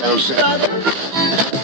É Calçada.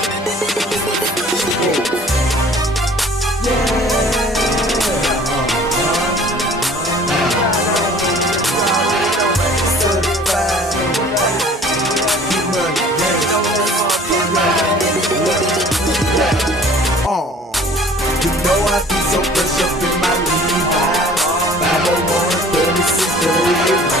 you.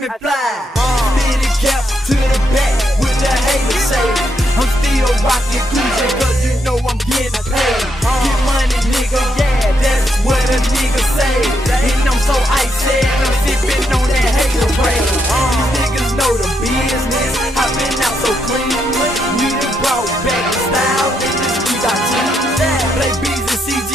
me fly. Did the cap to the back with the haters say I'm still rocking Gucci cause you know I'm getting paid.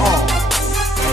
on.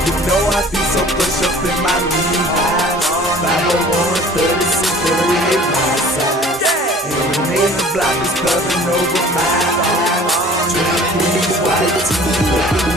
You know I be so push up in my Levi's. 501, 36, 38, my size. And the block it's covering over my eyes. Trying to pull you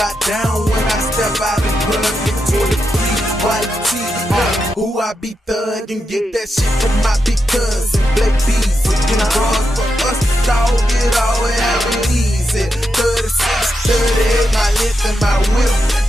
I down when I step out and pull up 23 white tee. Who I be thug and get that shit from my big cousin, Black Bees. Looking hard for us, dog, it all having easy. 36, 38, my length and my whip.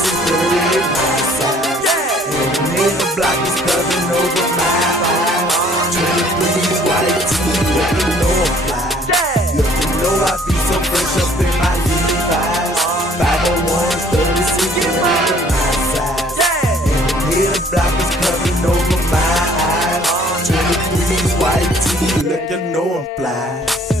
fly.